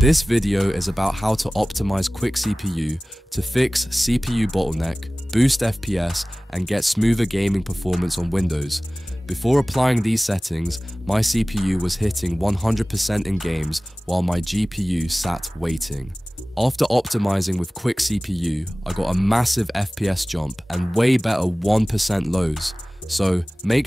This video is about how to optimize Quick CPU to fix CPU bottleneck, boost FPS, and get smoother gaming performance on Windows. Before applying these settings, my CPU was hitting 100% in games while my GPU sat waiting. After optimizing with Quick CPU, I got a massive FPS jump and way better 1% lows. So make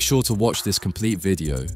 sure to watch this complete video.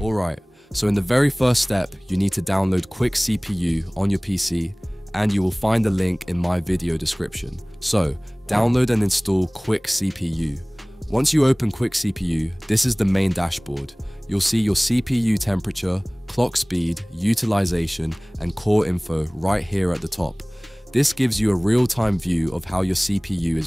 Alright, so in the very first step, you need to download Quick CPU on your PC and you will find the link in my video description. So download and install Quick CPU. Once you open Quick CPU, this is the main dashboard. You'll see your CPU temperature, clock speed, utilization, and core info right here at the top. This gives you a real-time view of how your CPU is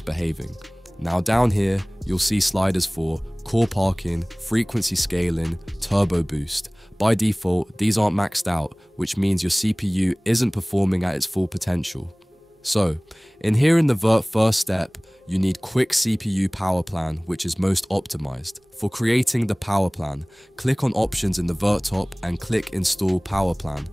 behaving. Now down here, you'll see sliders for core parking, frequency scaling, turbo boost. By default, these aren't maxed out, which means your CPU isn't performing at its full potential. So, in here in the Vert first step, you need quick CPU power plan which is most optimized. For creating the power plan, click on options in the Vert top and click install power plan.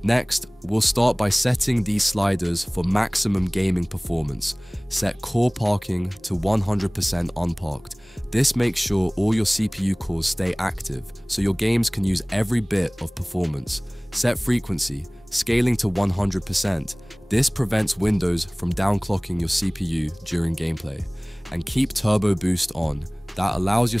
Next, we'll start by setting these sliders for maximum gaming performance. Set core parking to 100% unparked. This makes sure all your CPU cores stay active, so your games can use every bit of performance. Set frequency, scaling to 100%. This prevents Windows from downclocking your CPU during gameplay. And keep Turbo Boost on, that allows your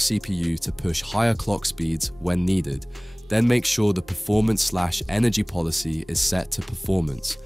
CPU to push higher clock speeds when needed. Then make sure the performance slash energy policy is set to performance.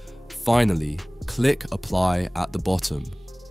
Finally, click apply at the bottom.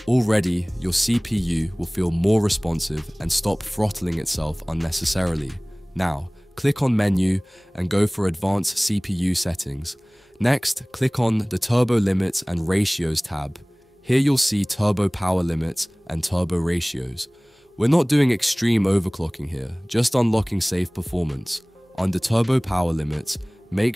Already, your CPU will feel more responsive and stop throttling itself unnecessarily. Now, click on menu and go for advanced CPU settings. Next, click on the turbo limits and ratios tab. Here you'll see turbo power limits and turbo ratios. We're not doing extreme overclocking here, just unlocking safe performance. Under turbo power limits, make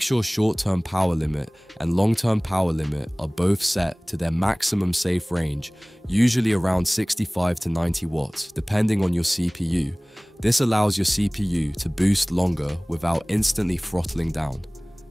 sure short-term power limit and long-term power limit are both set to their maximum safe range, usually around 65 to 90 watts, depending on your CPU. This allows your CPU to boost longer without instantly throttling down.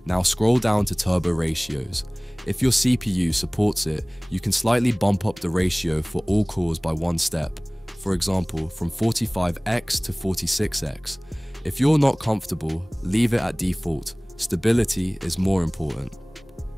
Now scroll down to turbo ratios. If your CPU supports it, you can slightly bump up the ratio for all cores by one step, for example from 45x to 46x. If you're not comfortable, leave it at default. Stability is more important.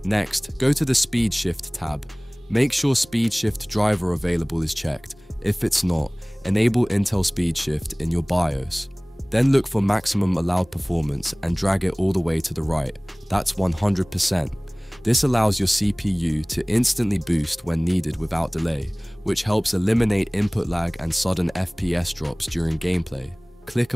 Next, go to the speed shift tab. Make sure speed shift driver available is checked. If it's not, enable Intel speed shift in your BIOS. Then look for maximum allowed performance and drag it all the way to the right. That's 100%. This allows your CPU to instantly boost when needed without delay, which helps eliminate input lag and sudden FPS drops during gameplay. Click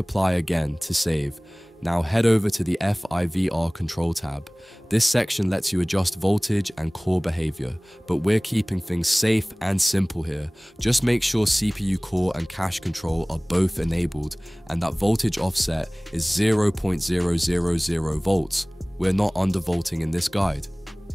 apply again to save. Now head over to the FIVR control tab. This section lets you adjust voltage and core behavior, but we're keeping things safe and simple here. Just make sure CPU core and cache control are both enabled and that voltage offset is 0.000 volts. We're not undervolting in this guide.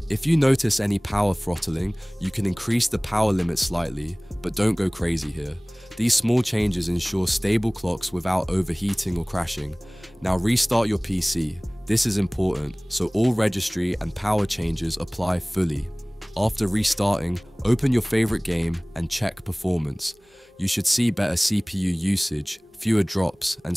If you notice any power throttling, you can increase the power limit slightly, but don't go crazy here. These small changes ensure stable clocks without overheating or crashing. Now restart your PC. This is important, so all registry and power changes apply fully. After restarting, open your favorite game and check performance. You should see better CPU usage, fewer drops, and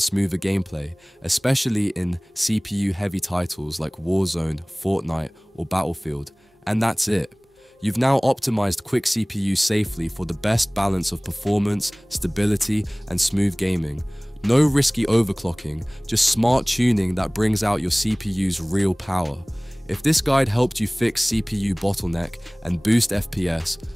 smoother gameplay, especially in CPU heavy titles like Warzone, Fortnite, or Battlefield. And that's it. You've now optimized Quick CPU safely for the best balance of performance, stability, and smooth gaming. No risky overclocking, just smart tuning that brings out your CPU's real power. If this guide helped you fix CPU bottleneck and boost FPS,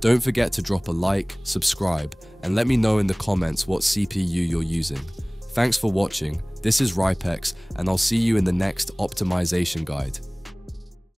don't forget to drop a like, subscribe, and let me know in the comments what CPU you're using. Thanks for watching, this is Ripex, and I'll see you in the next optimization guide.